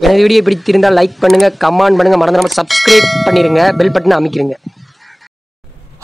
எனது வீடியோ பிடித்திருந்தால் லைக் பண்ணுங்கள் கமெண்ட் பண்ணுங்கள் மறந்துடாமல் சப்ஸ்கிரைப் பண்ணிடுங்க பெல் பட்டனை அமைக்கிறீங்க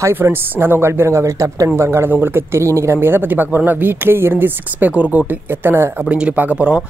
ஹாய் ஃப்ரெண்ட்ஸ் நான் உங்கள் அல்பிரங்க வெல் டாப் டென் வருங்காலது உங்களுக்கு தெரியும். இன்றைக்கி நம்ம எதை பற்றி பார்க்க போகிறோம்னா வீட்டிலே இருந்து சிக்ஸ் பேக் ஒர்க் அவுட் எத்தனை அப்படின்னு சொல்லி பார்க்க போகிறோம்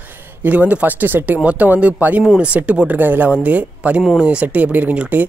இது வந்து ஃபஸ்ட்டு செட்டு மொத்தம் வந்து பதிமூணு செட்டு போட்டிருக்கேன் இதில் வந்து. பதிமூணு செட்டு எப்படி இருக்குன்னு சொல்லிட்டு.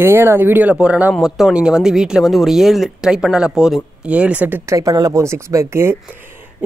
இதை ஏன் நான் அந்த வீடியோவில் போடுறேன்னா மொத்தம் நீங்கள் வந்து வீட்டில் வந்து ஒரு ஏழு ட்ரை பண்ணால போதும். ஏழு செட்டு ட்ரை பண்ணால போதும் சிக்ஸ் பேக்கு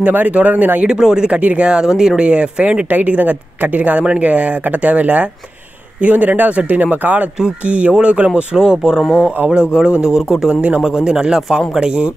இந்த மாதிரி தொடர்ந்து நான் இடுப்பில் ஒரு இது கட்டியிருக்கேன். அது வந்து என்னுடைய ஃபேண்டு டைட்டுக்கு தான் கட் கட்டியிருக்கேன். அது மாதிரி நீங்கள் கட்ட தேவையில்லை. இது வந்து ரெண்டாவது செட்டு நம்ம காலை தூக்கி எவ்வளோக்கு நம்ம ஸ்லோவாக போடுறோமோ அவ்வளோக்கு எவ்வளோ இந்த ஒர்க் அவுட் வந்து நமக்கு வந்து நல்ல ஃபார்ம் கிடைக்கும்.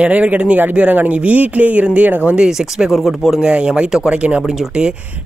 நிறைய பேர் கேட்டு நீங்கள் அனுப்பி வராங்க. நீங்கள் வீட்டிலே இருந்து எனக்கு வந்து சிக்ஸ் பேக் ஒர்க் அவுட் போடுங்க என் வயிற்றை குறைக்கணும் அப்படின்னு சொல்லிட்டு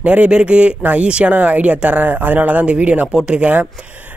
நிறைய பேருக்கு நான் ஈஸியான ஐடியா தரேன் அதனால தான் இந்த வீடியோ நான் போட்டிருக்கேன்.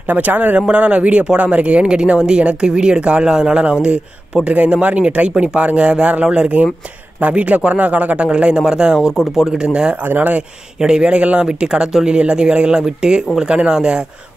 நம்ம சேனல் ரொம்ப நாளாக நான் வீடியோ போடாமல் இருக்கேன். ஏன்னு கேட்டிங்கன்னா வந்து எனக்கு வீடியோ எடுக்க ஆள் அதனால நான் வந்து போட்டிருக்கேன். இந்த மாதிரி நீங்கள் ட்ரை பண்ணி பாருங்கள் வேறு லெவலில் இருக்குது நான் வீட்டில் கொரோனா காலகட்டங்களில் இந்த மாதிரி தான் ஒர்க் அவுட் போட்டுக்கிட்டு இருந்தேன். அதனால் என்னுடைய வேலைகள்லாம் விட்டு கடத்தொழில் எல்லாத்தையும் வேலைகள்லாம் விட்டு உங்களுக்கான நான் அந்த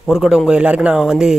ஒர்க் அவுட் உங்கள் எல்லாருக்கும் நான் வந்து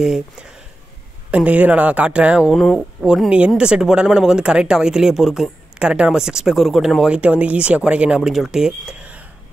இந்த இதை நான் காட்டுறேன். ஒன்று ஒன்று எந்த செட்டு போட்டாலுமே நமக்கு வந்து கரெக்டாக வயிற்றுலேயே பொறுக்கு. கரெக்டாக நம்ம சிக்ஸ் பேக் ஒர்க் அவுட் நம்ம வயிற்றை வந்து ஈஸியாக குறைக்கணும் அப்படின்னு சொல்லிட்டு.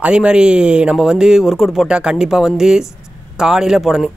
அதே மாதிரி நம்ம வந்து ஒர்க் அவுட் போட்டால் கண்டிப்பாக வந்து காலையில் போடணும்.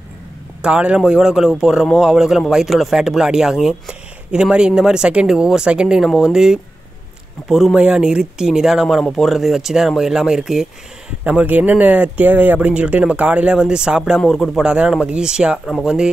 காலையில் நம்ம எவ்வளோக்கு அளவு போடுறோமோ அவ்வளோக்கு நம்ம வயிற்றில் உள்ள ஃபேட்டு ஃபுல்லாக அடியாகுங்க இது மாதிரி இந்த மாதிரி செகண்டு ஒவ்வொரு செகண்டு நம்ம வந்து பொறுமையாக நிறுத்தி நிதானமாக நம்ம போடுறது வச்சு தான் நம்ம எல்லாமே இருக்குது நம்மளுக்கு என்னென்ன தேவை அப்படின்னு சொல்லிட்டு நம்ம காலையில் வந்து சாப்பிடாம ஒர்க் அவுட் போடாதான் நமக்கு ஈஸியாக நமக்கு வந்து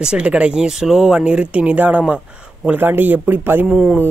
ரிசல்ட் கிடைக்கும். ஸ்லோவாக நிறுத்தி நிதானமாக உங்களுக்காண்டி எப்படி பதிமூணு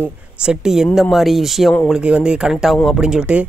செட்டு எந்த மாதிரி விஷயம் உங்களுக்கு வந்து கனெக்ட் ஆகும் அப்படின்னு சொல்லிட்டு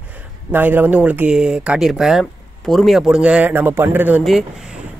நான் இதில் வந்து உங்களுக்கு காட்டியிருப்பேன். பொறுமையாக போடுங்க. நம்ம பண்ணுறது வந்து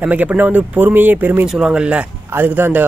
நமக்கு எப்படின்னா வந்து பொறுமையே பெருமைன்னு சொல்லுவாங்கல்ல அதுக்கு தான் இந்த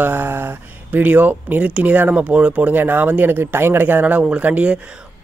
வீடியோ நிறுத்தி நிதானமாக போ போடுங்க. நான் வந்து எனக்கு டைம் கிடைக்காதனால உங்களுக்காண்டியே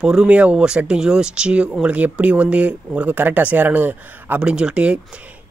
பொறுமையாக ஒவ்வொரு செட்டும் யோசித்து உங்களுக்கு எப்படி வந்து உங்களுக்கு கரெக்டாக சேரணும் அப்படின்னு சொல்லிட்டு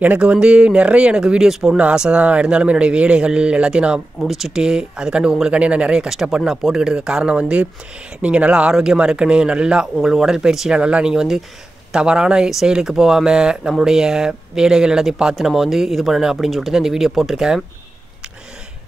எனக்கு வந்து நிறைய எனக்கு வீடியோஸ் போடணும் ஆசை தான். இருந்தாலும் என்னுடைய வேலைகள் எல்லாத்தையும் நான் முடிச்சுட்டு அதுக்காண்டி உங்களுக்காண்டி நான் நிறைய கஷ்டப்பட்டு நான் போட்டுக்கிட்டு இருக்க காரணம் வந்து நீங்கள் நல்லா ஆரோக்கியமாக இருக்கணும். நல்லா உங்கள் உடல் பயிற்சியில் நல்லா நீங்கள் வந்து தவறான செயலுக்கு போகாமல் நம்மளுடைய வேலைகள் எல்லாத்தையும் பார்த்து நம்ம வந்து இது பண்ணணும் அப்படின்னு சொல்லிட்டு தான் இந்த வீடியோ போட்டிருக்கேன்.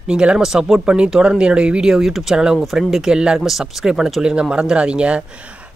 நீங்கள் எல்லாருமே சப்போர்ட் பண்ணி தொடர்ந்து என்னுடைய வீடியோ யூடியூப் சேனலை உங்கள் ஃப்ரெண்டுக்கு எல்லாருக்குமே சப்ஸ்கிரைப் பண்ண சொல்லிடுங்க மறந்துடாதீங்க.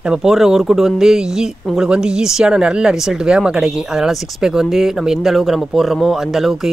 நம்ம போடுற ஒர்க் அவுட் வந்து ஈ உங்களுக்கு வந்து ஈஸியான நல்ல ரிசல்ட் வேகமாக கிடைக்கும். அதனால் சிக்ஸ் பேக் வந்து நம்ம எந்த அளவுக்கு நம்ம போடுறோமோ அந்த அளவுக்கு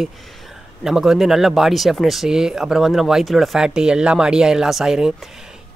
நமக்கு வந்து நல்ல பாடி சேஃப்னஸ்ஸு அப்புறம் வந்து நம்ம வயிற்றில் உள்ள ஃபேட்டு எல்லாமே அடியாயிரம் லாஸ் ஆயிரும்.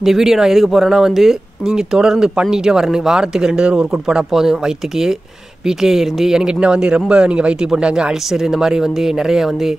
இந்த வீடியோ நான் எதுக்கு போகிறேன்னா வந்து நீங்கள் தொடர்ந்து பண்ணிகிட்டே வரணும். வாரத்துக்கு ரெண்டு தடவை ஒர்க் அவுட் போட போதும் வயிற்றுக்கு வீட்டிலே இருந்து எனக்கு கேட்டிங்கன்னா வந்து ரொம்ப நீங்கள் வயிற்று போட்டாங்க அல்சர் இந்த மாதிரி வந்து நிறைய வந்து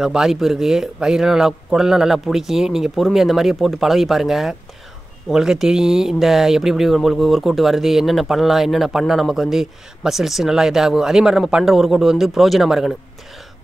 நமக்கு பாதிப்பு இருக்குது வயிறுலாம் நல்லா குடல்லாம் நல்லா பிடிக்கும் நீங்கள் பொறுமையாக அந்த மாதிரியே போட்டு பழகி பாருங்கள் உங்களுக்கே தெரியும் இந்த எப்படி எப்படி உங்களுக்கு ஒர்க் அவுட் வருது என்னென்ன பண்ணலாம் என்னென்ன பண்ணால் நமக்கு வந்து மசில்ஸ் நல்லா இதாகும். அதே மாதிரி நம்ம பண்ணுற ஒர்க் அவுட் வந்து பிரயோஜனமாக இருக்கணும்.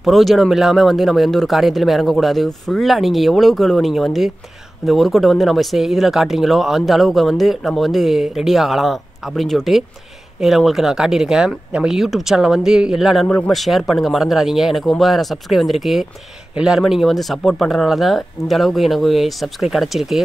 புரோஜனம் இல்லாமல் வந்து நம்ம எந்த ஒரு காரியத்திலுமே இறங்கக்கூடாது. ஃபுல்லாக நீங்கள் எவ்வளோக்கு எவ்வளோ நீங்கள் வந்து அந்த ஒர்க் அவுட்டை வந்து நம்ம சே இதில் காட்டுறீங்களோ அந்த அளவுக்கு வந்து நம்ம வந்து ரெடி ஆகலாம் அப்படின்னு சொல்லிட்டு இதில் உங்களுக்கு நான் காட்டியிருக்கேன். நம்ம யூடியூப் சேனலை வந்து எல்லா நண்பர்களுக்குமே ஷேர் பண்ணுங்கள் மறந்துடாதீங்க. எனக்கு ஒம்பதாயிரம் சப்ஸ்கிரைப் வந்திருக்கு. எல்லாருமே நீங்கள் வந்து சப்போர்ட் பண்ணுறனால தான் இந்த அளவுக்கு எனக்கு சப்ஸ்கிரைப் கிடச்சிருக்கு.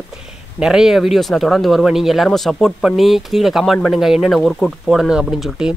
நிறைய வீடியோஸ் நான் தொடர்ந்து வருவேன். நீங்கள் எல்லாருமே சப்போர்ட் பண்ணி கீழே கமெண்ட் பண்ணுங்கள் என்னென்ன ஒர்க் அவுட் போடணும் அப்படின்னு சொல்லிட்டு.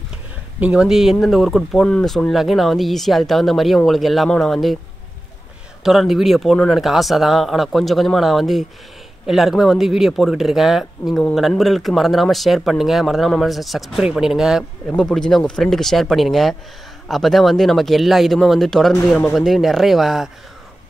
நீங்கள் வந்து எந்தெந்த ஒர்க் அவுட் போடணும்னு சொன்னாக்க நான் வந்து ஈஸியாக அதுக்கு தகுந்த மாதிரியே உங்களுக்கு எல்லாமே நான் வந்து தொடர்ந்து வீடியோ போடணுன்னு எனக்கு ஆசை தான். ஆனால் கொஞ்சம் கொஞ்சமாக நான் வந்து எல்லாருக்குமே வந்து வீடியோ போட்டுக்கிட்டு இருக்கேன். நீங்கள் உங்கள் நண்பர்களுக்கு மறந்துடாமல் ஷேர் பண்ணுங்கள் மறந்துடாமல் சப்ஸ்கிரைப் பண்ணிடுங்க. ரொம்ப பிடிச்சிருந்தா உங்கள் ஃப்ரெண்டுக்கு ஷேர் பண்ணிடுங்க. அப்போ தான் வந்து நமக்கு எல்லா இதுவுமே வந்து தொடர்ந்து நமக்கு வந்து நிறைய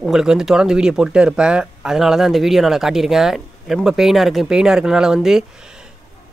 உங்களுக்கு வந்து தொடர்ந்து வீடியோ போட்டுட்டே இருப்பேன். அதனால தான் அந்த வீடியோ நான் காட்டியிருக்கேன். ரொம்ப பெயினாக இருக்குது பெயினாக இருக்கனால வந்து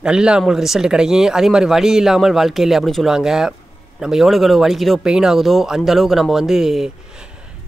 நல்லா நம்மளுக்கு ரிசல்ட் கிடைக்கும். அதே மாதிரி வழி இல்லாமல் வாழ்க்கையில் அப்படின்னு சொல்லுவாங்க. நம்ம எவ்வளோக்கு எவ்வளோ வலிக்குதோ பெயின் ஆகுதோ அந்த அளவுக்கு நம்ம வந்து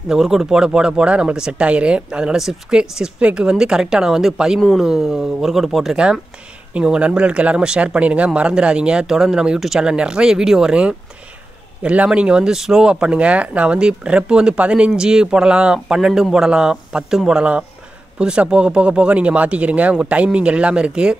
இந்த ஒர்க் அவுட் போட போட போட நம்மளுக்கு செட் ஆயிரும் அதனால் சிப்ஸ்கே சிப்ஸ்பேக்கு வந்து கரெக்டாக நான் வந்து பதிமூணு ஒர்க் அவுட் போட்டிருக்கேன். நீங்கள் உங்கள் நண்பர்களுக்கு எல்லாருமே ஷேர் பண்ணிடுங்க மறந்துடாதீங்க. தொடர்ந்து நம்ம யூடியூப் சேனலில் நிறைய வீடியோ வரும். எல்லாமே நீங்கள் வந்து ஸ்லோவாக பண்ணுங்கள் நான் வந்து ரெப்பு வந்து பதினஞ்சு போடலாம் பன்னெண்டும் போடலாம் பத்தும் போடலாம். புதுசாக போக போக போக நீங்கள் மாற்றிக்கிறீங்க உங்கள் டைமிங் எல்லாமே இருக்குது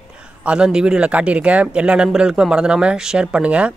அதான் இந்த வீடியோவில் காட்டியிருக்கேன். எல்லா நண்பர்களுக்குமே மறந்துடாமல் ஷேர் பண்ணுங்கள்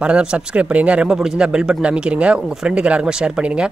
மறந்தாமல் சப்ஸ்கிரைப் பண்ணிடுங்க ரொம்ப பிடிச்சிருந்தா பெல் பட்டன் அமைக்கிறீங்க உங்கள் ஃப்ரெண்டுக்கு எல்லாருக்குமே ஷேர் பண்ணிடுங்க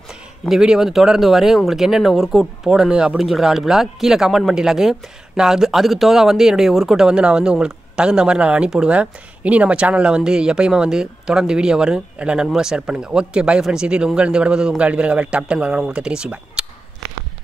இந்த வீடியோ வந்து தொடர்ந்து வரும் உங்களுக்கு என்னென்ன ஒர்க் அவுட் போடணும் அப்படின்னு சொல்கிற ஆளுபுலா கீழே கமெண்ட் பண்ணிடலாக்கு நான் அது அதுக்கு தோதா வந்து என்னுடைய ஒர்க் அவுட்டை வந்து நான் வந்து உங்களுக்கு தகுந்த மாதிரி நான் அனுப்பிவிடுவேன். இனி நம்ம சேனலில் வந்து எப்பயுமே வந்து தொடர்ந்து வீடியோ வரும் எல்லா நண்பர்களும் ஷேர் பண்ணுங்கள் ஓகே பை ஃப்ரெண்ட்ஸ் இது உங்கள் இந்த விடுவது உங்கள் அழிவிறங்க டாப் டென் வாங்க உங்களுக்கு தெரிஞ்சு பாய்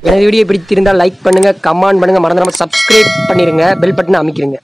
எனது வீடியோ பிடித்திருந்தால் லைக் பண்ணுங்கள் கமெண்ட் பண்ணுங்கள் மறந்துடாமல் சப்ஸ்கிரைப் பண்ணிடுங்க பெல் பட்டனை அமைக்கிறீங்க